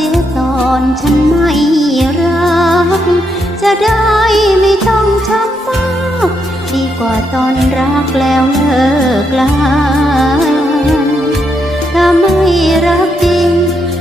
สียตอนฉันไม่รัก จะได้ไม่ต้องช้ำมาดีกว่าตอนรักแล้วเลิกลาถ้าไม่รักจริง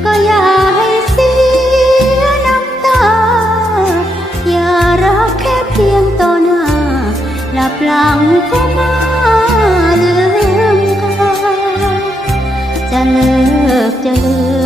ก็อย่าให้เสียน้ำตา อย่ารักแค่เพียงต่อหน้าหลับหลังก็มาลืมกันจะเลิกจะลืม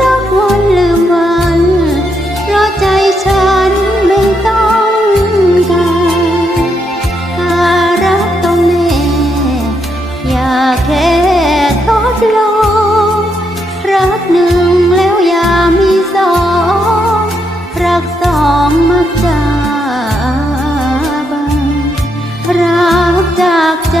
จากใจ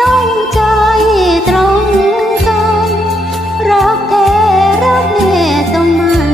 ต้องใจตรงกัน รักแท้รักแน่ต้องมัน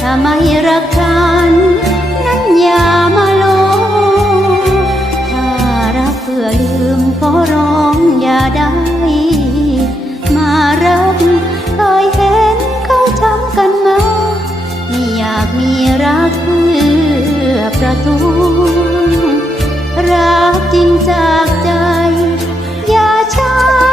ถ้าไม่รักกันนั้นอย่า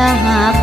ถ้าหาก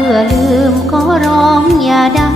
พื่อลืมก็ร้องอย่าได้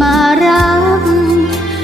มารัก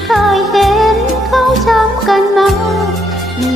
เคยเห็นเขาช้ำกันมา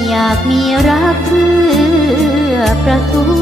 อยากมีรักเพื่อประทุง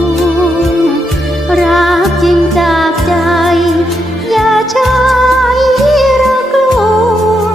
รักจริงจากใจ อย่าใช้รักลวง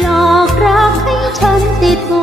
หลอกรักให้ฉันติดหู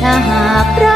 ถ้าหากรัก